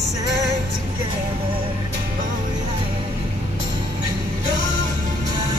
together. Oh yeah. And all my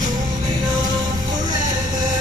holding on forever,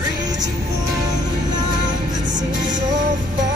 reaching for a love that seems so far.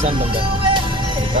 Saan banda? Dito?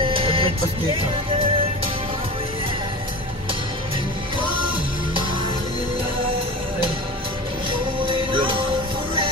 Pag-breakfast dito.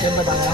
Yan ba tayo?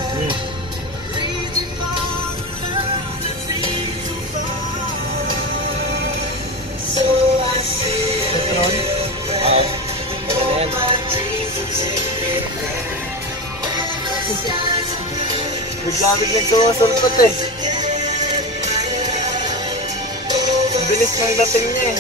Petron? Bigla-biglang sumusulpot eh. Bilis ng dating niya eh.